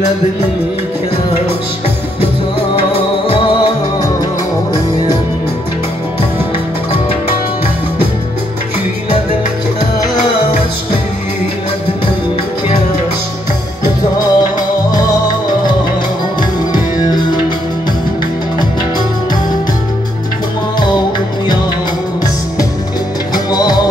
bekledim kaç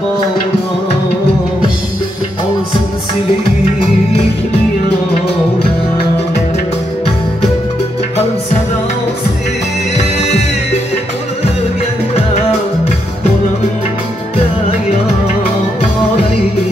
Dinle bana olsun silikli yaram Ham sadası bulup yanıram Kulağımda yarayınay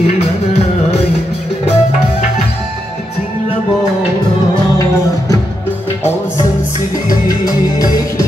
Dinle bana. Olsun silikli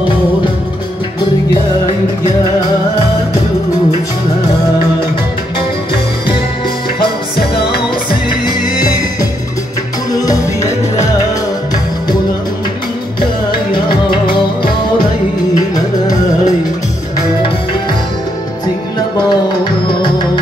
bağlar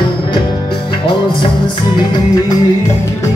Alsın silahı